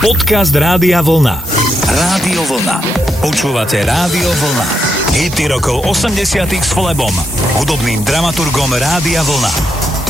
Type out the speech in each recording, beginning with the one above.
Podcast Rádia Vlna. Rádio Vlna. Počúvate Rádio Vlna. Hity rokov 80 s Flebom, hudobným dramaturgom Rádia Vlna.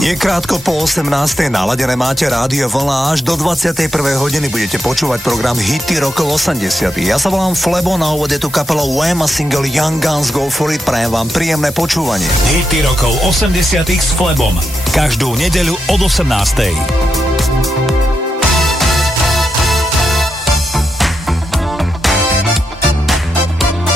Je krátko po 18. naladené máte rádio vlna až do 21. hodiny budete počúvať program Hity rokov 80. Ja sa volám Flebo, na úvode tu kapela Wham a single Young Guns Go For It. Prajem vám príjemné počúvanie. Hity rokov 80 s Flebom. Každú nedeľu od 18.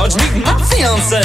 co dźwig ma fiancé.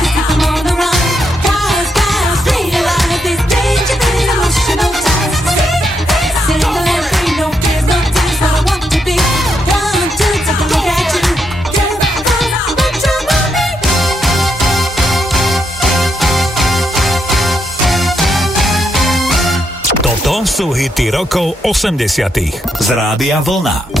80. z Rádia Vlna.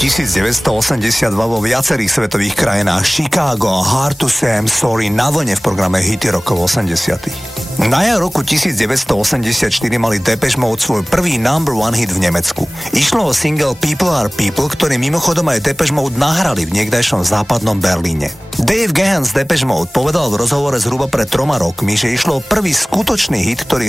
1982 vo viacerých svetových krajinách Chicago Hard to Say I'm Sorry na vlne v programe Hity rokov 80. Na jar roku 1984 mali Depeche Mode svoj prvý number one hit v Nemecku. Išlo o single People are People, ktorý mimochodom aj Depeche Mode nahrali v niekdajšom západnom Berlíne. Dave Gahan z Depeche Mode povedal v rozhovore zhruba pred troma rokmi, že išlo o prvý skutočný hit, ktorý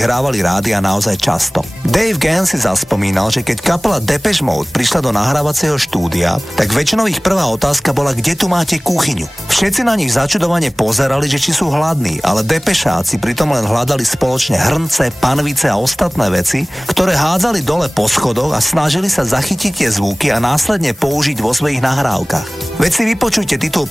hrávali rádia naozaj často. Dave Gahan si zaspomínal, že keď kapela Depeche Mode prišla do nahrávacieho štúdia, tak väčšinou ich prvá otázka bola, kde tu máte kuchyňu. Všetci na nich začudovane pozerali, že či sú hladní, ale Depešáci pritom len hľadali spoločne hrnce, panvice a ostatné veci, ktoré hádzali dole po schodoch a snažili sa zachytiť tie zvuky a následne použiť vo svojich nahrávkach. Veď si vypočujte titul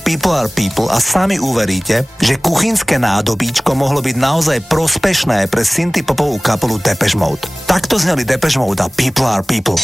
People are People a sami uveríte, že kuchynské nádobíčko mohlo byť naozaj prospešné pre synty popovú kapelu Depeche Mode. Takto zneli Depeche Mode a People are People.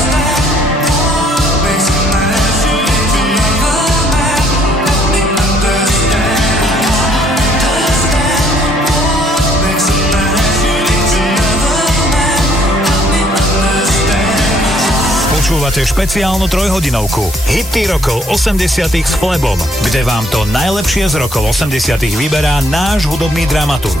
Špeciálnu trojhodinovku Hity rokov 80 s Flebom, kde vám to najlepšie z rokov 80 vyberá náš hudobný dramaturg.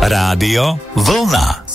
Rádio Vlna.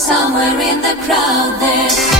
Somewhere in the crowd there's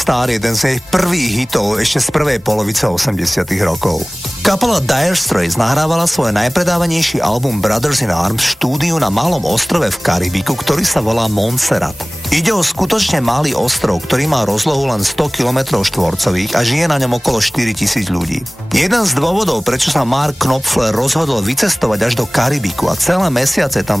Star jeden z jej prvých hitov ešte z prvej polovice 80 rokov. Kapela Dire Straits nahrávala svoj najpredávanejší album Brothers in Arms v štúdiu na malom ostrove v Karibiku, ktorý sa volá Montserrat. Ide o skutočne malý ostrov, ktorý má rozlohu len 100 km štvorcových a žije na ňom okolo 4000 ľudí. Jeden z dôvodov, prečo sa Mark Knopfler rozhodol vycestovať až do Karibiku a celé mesiace tam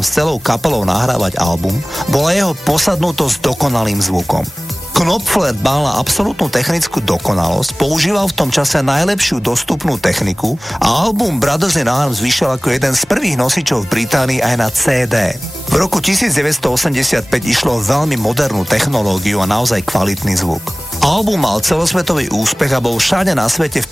s celou kapelou nahrávať album, bola jeho posadnutosť dokonalým zvukom. Knopfler mal na absolútnu technickú dokonalosť, používal v tom čase najlepšiu dostupnú techniku a album Brothers in Arms vyšiel ako jeden z prvých nosičov v Británii aj na CD. V roku 1985 išlo o veľmi modernú technológiu a naozaj kvalitný zvuk. Album mal celosvetový úspech a bol všade na svete v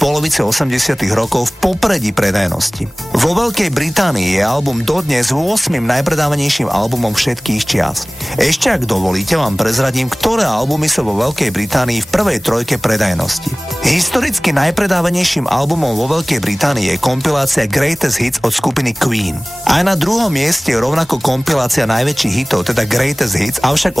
polovici 80 rokov v popredí predajnosti. Vo Veľkej Británii je album dodnes 8. najpredávanejším albumom všetkých čias. Ešte ak dovolíte, vám prezradím, ktoré albumy sú vo Veľkej Británii v prvej trojke predajnosti. Historicky najpredávanejším albumom vo Veľkej Británii je kompilácia Greatest Hits od skupiny Queen. Aj na druhom mieste je rovnako kompilácia najväčších hitov, teda Greatest Hits, avšak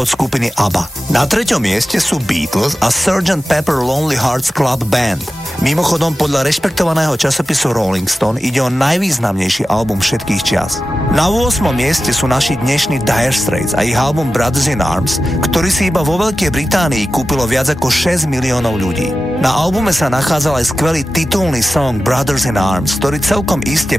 od skupiny ABBA. Na treťom mieste sú Beatles a Sgt. Pepper Lonely Hearts Club Band. Mimochodom, podľa rešpektovaného časopisu Rolling Stone ide o najvýznamnejší album všetkých čias. Na 8. mieste sú naši dnešní Dire Straits a ich album Brothers in Arms, ktorý si iba vo Veľkej Británii kúpilo viac ako 6 miliónov ľudí. Na albume sa nachádzal aj skvelý titulný song Brothers in Arms, ktorý celkom iste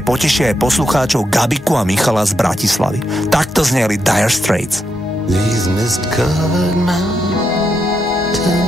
poteší aj poslucháčov Gabiku a Michala z Bratislavy. Takto zneli Dire Straits. These mist-covered mountains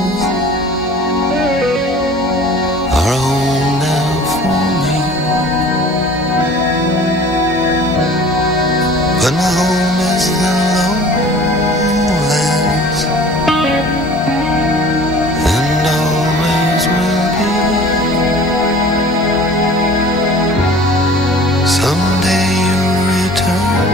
But my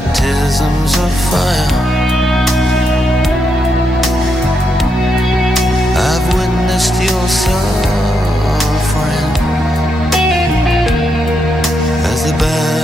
baptisms of fire. I've witnessed your suffering as the battle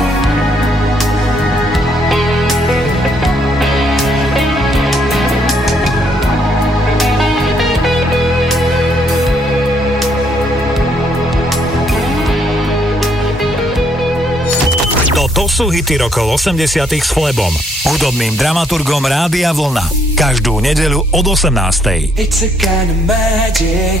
hity rokov 80 s Flebom, hudobným dramaturgom Rádia Vlna. Každú nedeľu od 18. It's a kind of magic.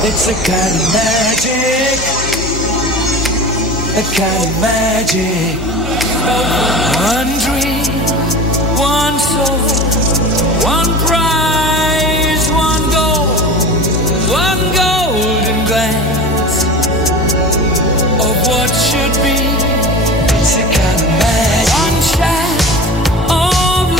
It's a kind of magic. A kind of magic. One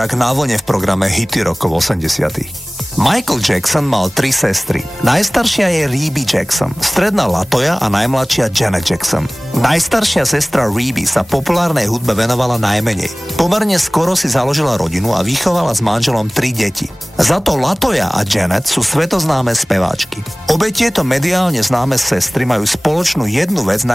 žiak na vlne v programe Hity rokov 80. Michael Jackson mal tri sestry. Najstaršia je Rebe Jackson, stredná Latoya a najmladšia Janet Jackson. Najstaršia sestra Rebe sa populárnej hudbe venovala najmenej. Pomerne skoro si založila rodinu a vychovala s manželom tri deti. Za to Latoya a Janet sú svetoznáme speváčky. Obe tieto mediálne známe sestry majú spoločnú jednu vec, na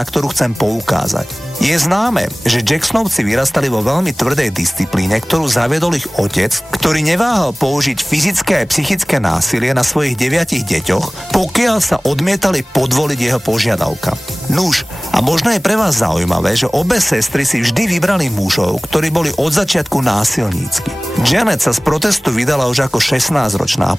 ktorú chcem poukázať. Je známe, že Jacksonovci vyrastali vo veľmi tvrdej disciplíne, ktorú zaviedol ich otec, ktorý neváhal použiť fyzické aj psychické násilie na svojich deviatich deťoch, pokiaľ sa odmietali podvoliť jeho požiadavka. Nuž, a možno je pre vás zaujímavé, že obe sestry si vždy vybrali mužov, ktorí boli od začiatku násilnícky. Janet sa z protestu vydala už ako 16-ročná a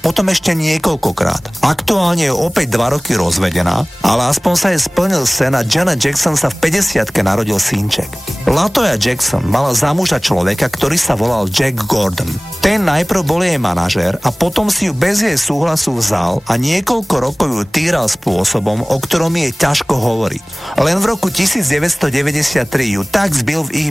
potom ešte niekoľkokrát. Aktuálne je opäť 2 roky rozvedená, ale aspoň sa jej splnil sen a Janet Jackson sa v 50 narodil synček. Latoya Jackson mala za muža človeka, ktorý sa volal Jack Gordon. Ten najprv bol jej manažér a potom si ju bez jej súhlasu vzal a niekoľko rokov ju týral spôsobom, o ktorom je ťažko hovoriť. Len v roku 1993 ju tak zbil v ich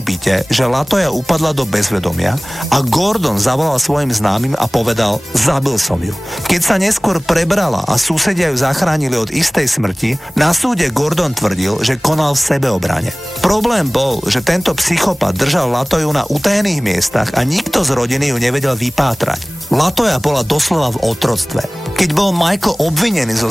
byte, že Latoya upadla do bezvedomia a Gordon zavolal svojim známym a povedal, zabil som ju. Keď sa neskôr prebrala a susedia ju zachránili od istej smrti, na súde Gordon tvrdil, že konal v sebeobrane. Problém bol, že tento psychopat držal Latoju na utajených miestach a nikto z rodiny ju nevedel vypátrať. Latoja bola doslova v otroctve. Keď bol Michael obvinený zo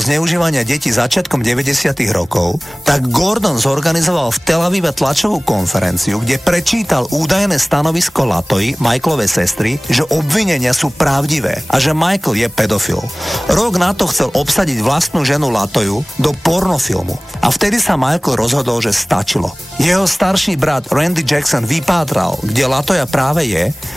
zneužívania detí začiatkom 90. rokov, tak Gordon zorganizoval v Tel Avive tlačovú konferenciu, kde prečítal údajné stanovisko Latoji, Michaelovej sestry, že obvinenia sú pravdivé a že Michael je pedofil. Rok na to chcel obsadiť vlastnú ženu Latoju do pornofilmu. A vtedy sa Michael rozhodol, že stačilo. Jeho starší brat Randy Jackson vypátral, kde Latoja práve je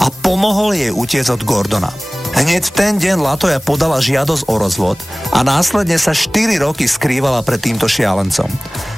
a pomohol jej utiecť od Gordona. Hneď v ten deň Latoja podala žiadosť o rozvod a následne sa 4 roky skrývala pred týmto šialencom.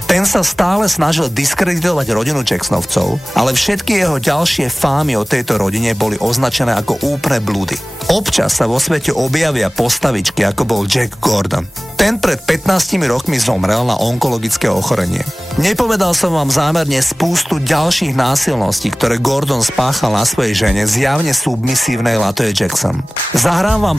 Ten sa stále snažil diskreditovať rodinu Jacksonovcov, ale všetky jeho ďalšie fámy o tejto rodine boli označené ako úplne blúdy. Občas sa vo svete objavia postavičky, ako bol Jack Gordon. Ten pred 15 rokmi zomrel na onkologické ochorenie. Nepovedal som vám zámerne spústu ďalších násilností, ktoré Gordon spáchal na svojej žene, zjavne submisívnej Latoje Jackson. Zahrám vám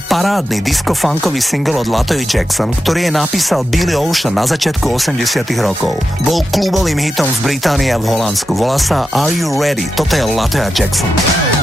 parádny disco-funkový single od Latoje Jackson, ktorý je napísal Billy Ocean na začiatku 80 rokov. Bol klubovým hitom v Británii a v Holandsku. Volá sa Are You Ready? Toto je Latoya Jackson. Baby,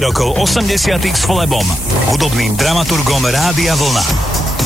rokov 80 s Flebom, hudobným dramaturgom Rádia Vlna.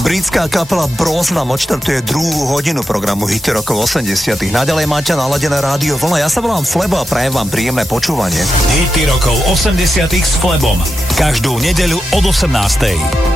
Britská kapela Broznam odštartuje druhú hodinu programu Hity rokov 80 Naďalej máte naladené rádio Vlna. Ja sa volám Flebo a prajem vám príjemné počúvanie. Hity rokov 80 s Flebom. Každú nedeľu od 18.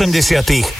80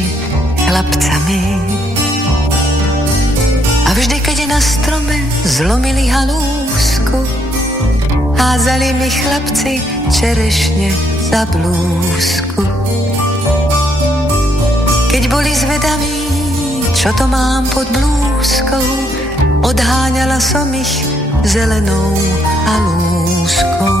Som ich zelenou halúskou.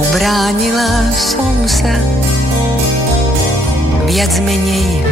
Ubránila som sa viac menej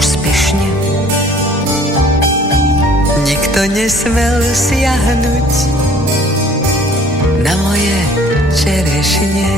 úspešne. Nikto nesmel siahnuť na moje čerešne.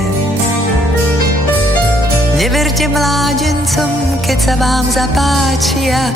Neverte mládencom, keď sa vám zapáčia,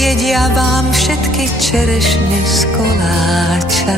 viedia vám všetky čerešne z koláča.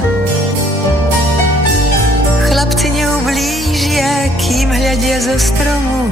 Chlapci neublížia, kým hľadia zo stromu,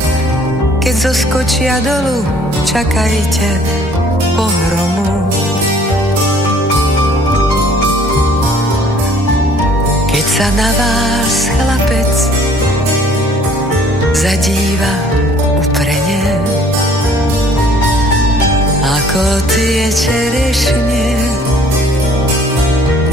keď zoskočia dolu, čakajte pohromu. Keď sa na vás chlapec zadíva ako tie čerešne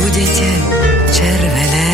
budete červené.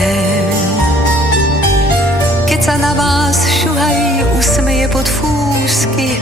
Keď sa na vás šuhaj usmeje pod fúsky,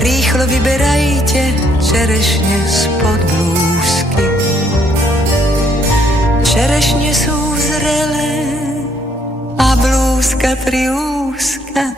rýchlo vyberajte čerešne spod blúzky. Čerešne sú zrelé a blúzka priúzka.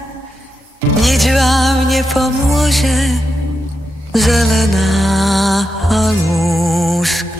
Nič vám nepomôže, zelená halúška.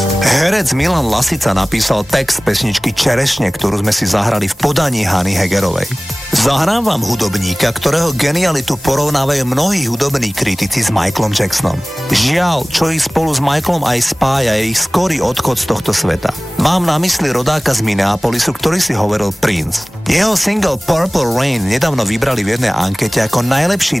Herec Milan Lasica napísal text pesničky Čerešne, ktorú sme si zahrali v podaní Hany Hegerovej. Zahrám vám hudobníka, ktorého genialitu porovnávajú mnohí hudobní kritici s Michaelom Jacksonom. Žiaľ, čo ich spolu s Michaelom aj spája, je ich skorý odchod z tohto sveta. Mám na mysli rodáka z Minneapolisu, ktorý si hovoril Prince. Jeho single Purple Rain nedávno vybrali v jednej ankete ako najlepší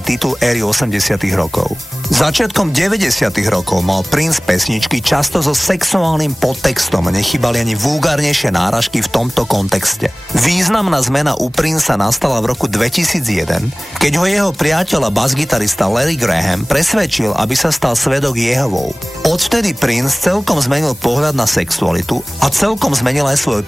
titul éry 80 rokov. Začiatkom 90 rokov mal Prince pesničky často so sexuálnym podtextom, nechybali ani vulgárnejšie náražky v tomto kontexte. Významná zmena u Princa nastala v roku 2001, keď ho jeho priateľ a basgitarista Larry Graham presvedčil, aby sa stal svedok Jehovou. Odvtedy Prince celkom zmenil pohľad na sexualitu a celkom zmenil aj svoj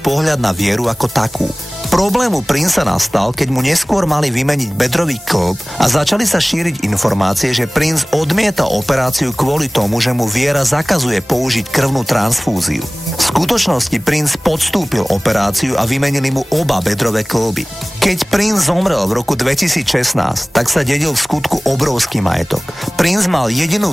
pohľad na vieru ako takú. Problém u Princa nastal, keď mu neskôr mali vymeniť bedrový klb a začali sa šíriť informácie, že Prince odmieta operáciu kvôli tomu, že mu viera zakazuje použiť krvnú transfúziu. V skutočnosti Prince podstúpil operáciu a vymenili mu oba bedrové klby. Keď Prince zomrel v roku 2016, tak sa dedil v skutku obrovský majetok. Prince mal jedinú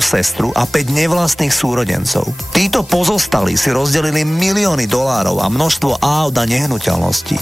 sestru a 5 nevlastných súrodencov. Títo pozostali si rozdelili milióny dolárov a množstvo aut a nehnuteľností.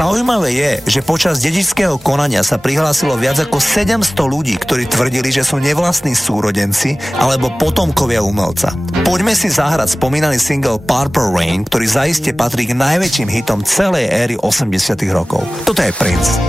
Zaujímavé je, že počas dedičského konania sa prihlásilo viac ako 700 ľudí, ktorí tvrdili, že sú nevlastní súrodenci alebo potomkovia umelca. Poďme si zahrať spomínaný single Purple Rain, ktorý zaiste patrí k najväčším hitom celej éry 80 rokov. Toto je Prince.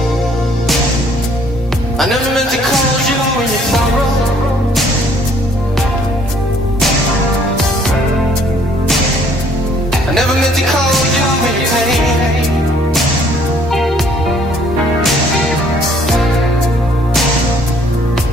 I never meant to cause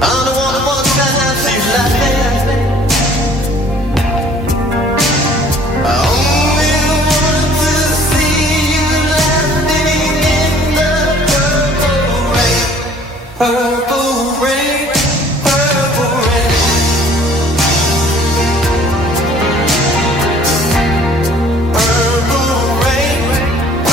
I'm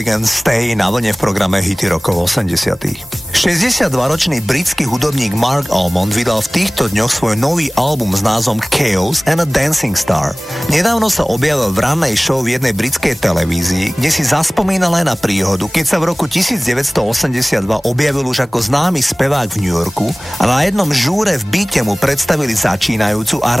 Back and Stay na vlne v programe Hity rokov 80. 62-ročný britský hudobník Mark Almond vydal v týchto dňoch svoj nový album s názvom Chaos and a Dancing Star. Nedávno sa objavil v rannej show v jednej britskej televízii, kde si zaspomínal aj na príhodu, keď sa v roku 1982 objavil už ako známy spevák v New Yorku a na jednom žúre v byte mu predstavili začínajúcu a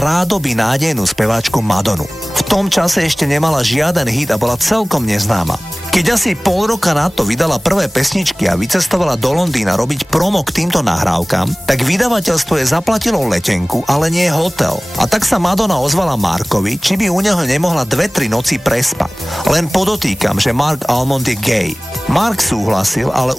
rádoby nádejnú speváčku Madonu. V tom čase ešte nemala žiaden hit a bola celkom neznáma. Keď asi pol roka na to vydala prvé pesničky a vycestovala do Londýna robiť promo k týmto nahrávkam, tak vydavateľstvo je zaplatilo letenku, ale nie hotel. A tak sa Madonna ozvala Markovi, či by u neho nemohla dve, tri noci prespať. Len podotýkam, že Mark Almond je gay. Mark súhlasil, ale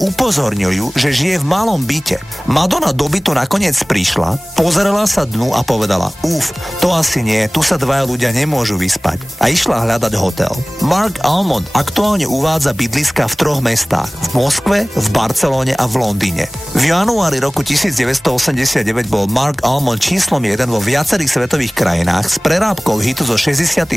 upozornil ju, že žije v malom byte. Madonna do bytu nakoniec prišla, pozrela sa dnu a povedala, uf, to asi nie, tu sa dvaja ľudia nemôžu vyspať. A išla hľadať hotel. Mark Almond aktuálne uvádza bydliska v troch mestách. V Moskve, v Barcelóne a v Londýne. V januári roku 1989 bol Mark Almond číslom jeden vo viacerých svetových krajinách s prerábkou hitu zo 60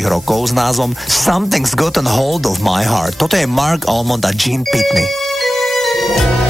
rokov s názvom Something's Gotten Hold of My Heart. Toto je Mark Almond a Gene Pitney.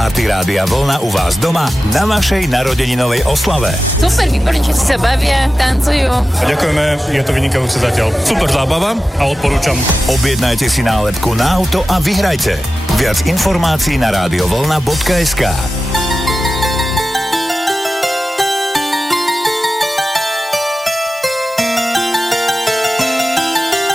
party Rádia Vlna u vás doma na vašej narodeninovej oslave. Super, výborne, že sa bavia, tancujú. A ďakujeme, je to vynikajúce zatiaľ. Super zábava a odporúčam. Objednajte si nálepku na auto a vyhrajte. Viac informácií na rádiovolna.sk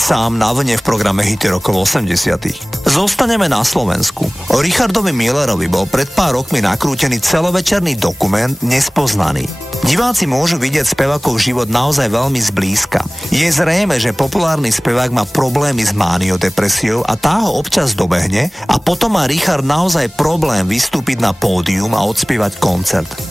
sám na vne v programe Hity rokov 80. Zostaneme na Slovensku. O Richardovi Millerovi bol pred pár rokmi nakrútený celovečerný dokument Nespoznaný. Diváci môžu vidieť spevákov život naozaj veľmi zblízka. Je zrejme, že populárny spevák má problémy s mániou-depresiou a tá ho občas dobehne a potom má Richard naozaj problém vystúpiť na pódium a odspievať koncert.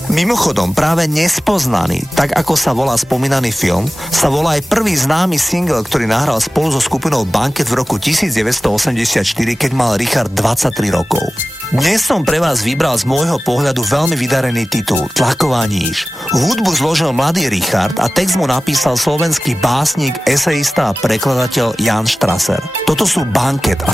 Mimochodom, práve Nespoznaný, tak ako sa volá spomínaný film, sa volá aj prvý známy single, ktorý nahral spolu so skupinou Banket v roku 1984, keď mal Richard 23 rokov. Dnes som pre vás vybral z môjho pohľadu veľmi vydarený titul Tlaková níž. Hudbu zložil mladý Richard a text mu napísal slovenský básnik, eseista a prekladateľ Jan Strasser. Toto sú Banket a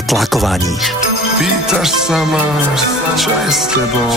Tlaková níž. Pýtaš sa ma, čo je s tebou,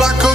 Jednu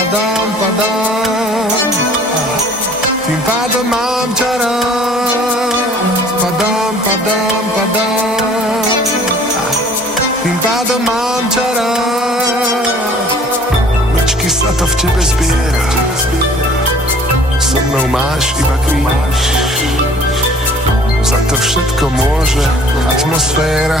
všetko môže atmosféra,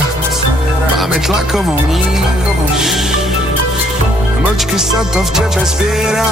máme tlakovú níž. Mlčky sa to v tebe zbiera,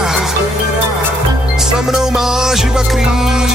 so mnou máš iba kríž.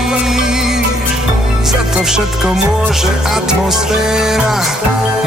Za to všetko môže atmosféra,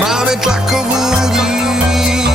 máme tlakovú níž.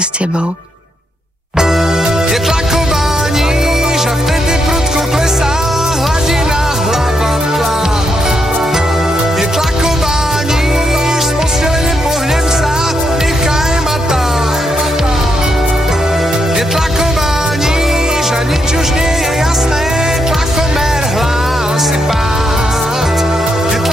Tak čo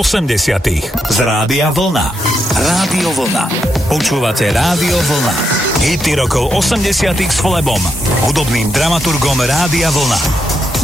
80. Z Rádia Vlna. Rádio Vlna. Počúvate Rádio Vlna. Hity rokov 80. s Flebom, hudobným dramaturgom Rádia Vlna.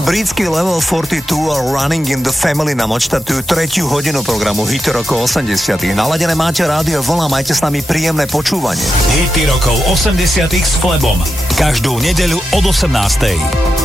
Britský Level 42 a Running in the Family nám odštartujú tretiu hodinu programu Hity rokov 80. Naladené máte rádio Vlna, majte s nami príjemné počúvanie. Hity rokov 80. s Flebom. Každú nedeľu od 18.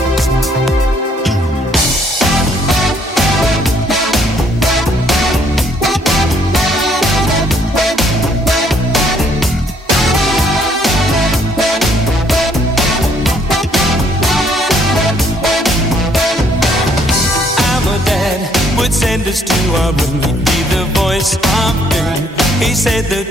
said that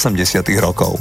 80 rokov.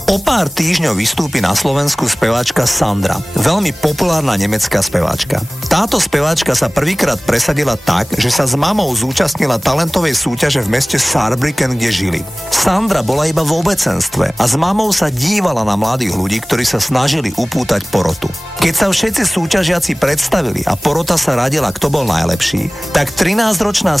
O pár týždňov vystúpi na Slovensku speváčka Sandra, veľmi populárna nemecká speváčka. Táto speváčka sa prvýkrát presadila tak, že sa s mamou zúčastnila talentovej súťaže v meste Saarbrücken, kde žili. Sandra bola iba v obecenstve a s mamou sa dívala na mladých ľudí, ktorí sa snažili upútať porotu. Keď sa všetci súťažiaci predstavili a porota sa radila, kto bol najlepší, tak 13-ročná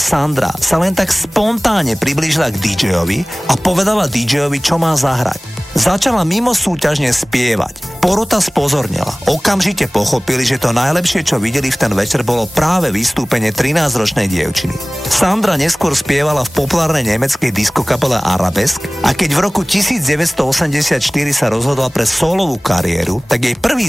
Sandra sa len tak spontánne priblížila k DJovi a povedala DJovi, čo má zahrať. Začala mimo súťažne spievať. Porota spozornila. Okamžite pochopili, že to najlepšie, čo videli v ten večer, bolo práve vystúpenie 13-ročnej dievčiny. Sandra neskôr spievala v populárnej nemeckej diskokapele Arabesk a keď v roku 1984 sa rozhodla pre solovú kariéru, tak jej prvý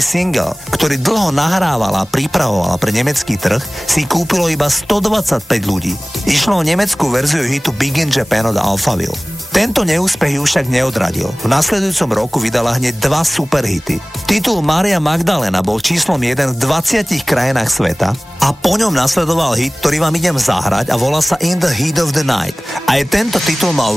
single, ktorý dlho nahrávala a pripravovala pre nemecký trh, si kúpilo iba 125 ľudí. Išlo o nemeckú verziu hitu Big in Japan od Alphaville. Tento neúspech ju však neodradil. V nasledujúcom roku vydala hneď dva superhity. Titul Maria Magdalena bol číslom 1 v 20 krajinách sveta a po ňom nasledoval hit, ktorý vám idem zahrať a volá sa In the Heat of the Night. Aj tento titul mal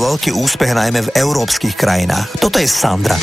veľký úspech najmä v európskych krajinách. Toto je Sandra.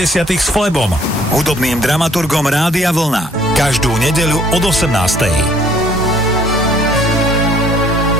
80 s Flebom, hudobným dramaturgom Rádia Vlna. Každú nedeľu od 18.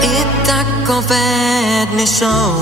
I takovédny jsou,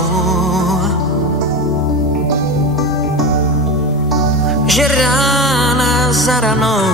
že rána za ranou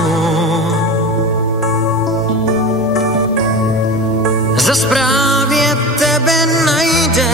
za správě tebe najde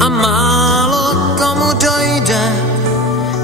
a málo tomu dojde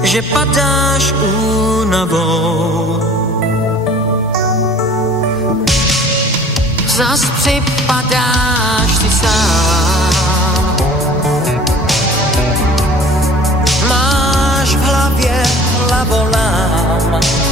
že padáš únavou. Zas připadáš ty sám. Máš v hlavě hlavolám.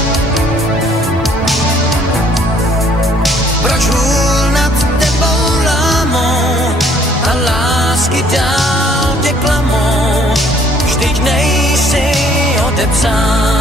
the time.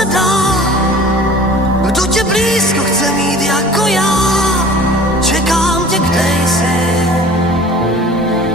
se dá. Kdo tě blízko chce mít jako já, čekám tě, kde jsi,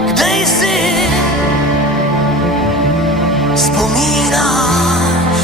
kde jsi. Vzpomínáš,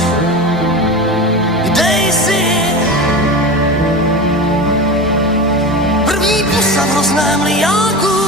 kde jsi. První pusa v hrozném liáku,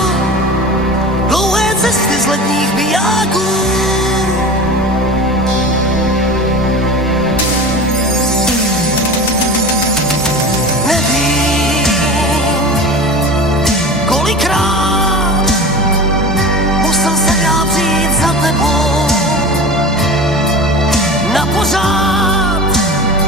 dlouhé cesty z letních bijáků. být za tebou na pořád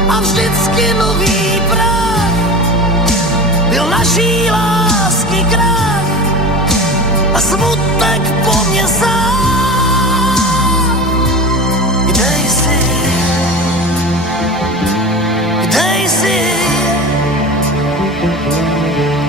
a vždycky nový prach byl naší lásky krach a smutek po mně sám. Kde jsi? Kde jsi?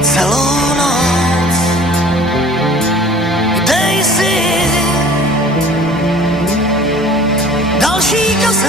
Celou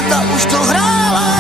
ta už to hrála,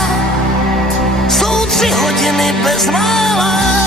jsou tři hodiny bez mála.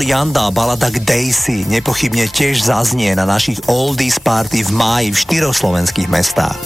Dalibor Janda balada k Daisy nepochybne tiež zaznie na našich oldies party v máji v štyroch slovenských mestách.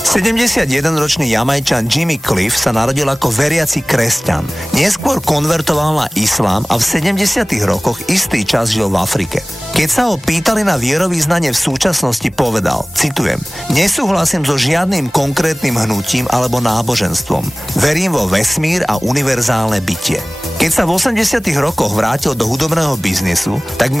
71-ročný jamajčan Jimmy Cliff sa narodil ako veriaci kresťan. Neskôr konvertoval na islám a v 70 rokoch istý čas žil v Afrike. Keď sa ho pýtali na vierovýznanie v súčasnosti, povedal, citujem, nesúhlasím so žiadnym konkrétnym hnutím alebo náboženstvom. Verím vo vesmír a univerzálne bytie. Keď sa v 80 rokoch vrátil do hudobného biznisu, tak mu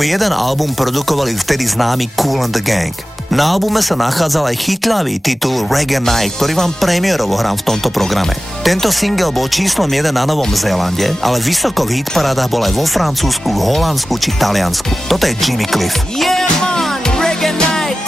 jeden album produkovali vtedy známy Cool and the Gang. Na albume sa nachádzal aj chytľavý titul Reggae Night, ktorý vám premiérovo hrám v tomto programe. Tento single bol číslom 1 na Novom Zélande, ale vysoko v hitparádach bol aj vo Francúzsku, Holandsku či Taliansku. Toto je Jimmy Cliff. Yeah, man, reggae night.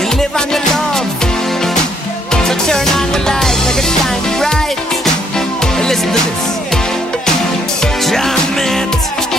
You live on your love. So turn on the light, make it shine bright. Listen to this. Jam it.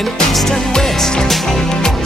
And east and west.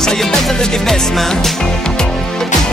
So you better look your best, man.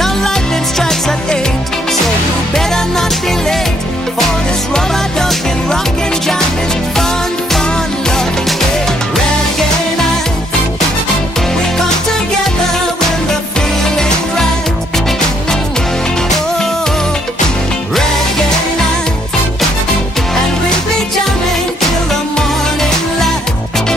Now lightning strikes at eight, so you better not be late for this rubber ducking, rocking,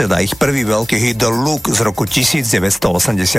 predseda ich prvý veľký hit The Look z roku 1988.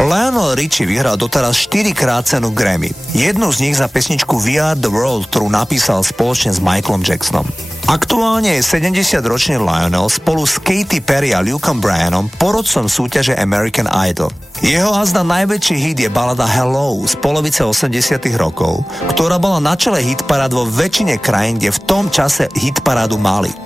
Lionel Richie vyhral doteraz 4 krát cenu Grammy. Jednu z nich za pesničku We Are The World, ktorú napísal spoločne s Michaelom Jacksonom. Aktuálne je 70-ročný Lionel spolu s Katy Perry a Lukeom Bryanom porodcom súťaže American Idol. Jeho hazda najväčší hit je balada Hello z polovice 80 rokov, ktorá bola na čele hitparád vo väčšine krajín, kde v tom čase hitparádu mali.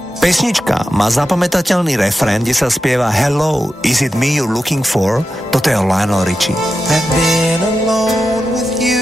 Pesnička má zapamätateľný refrén, kde sa spieva Hello, is it me you're looking for? Toto je Lionel Richie. I've been alone with you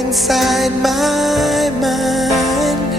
inside my mind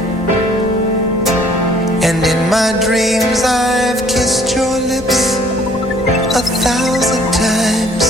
And in my dreams I've kissed your lips a thousand times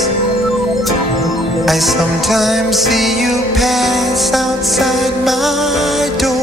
I sometimes see you pass outside my door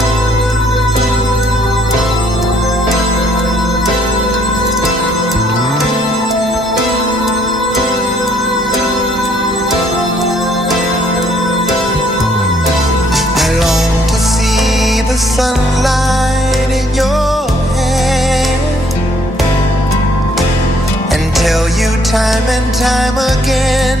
time again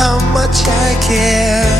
how much I care.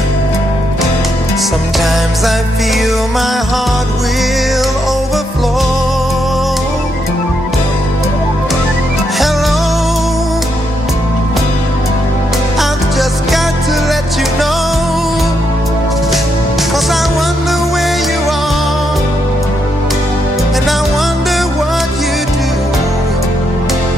Sometimes I feel my heart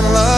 one love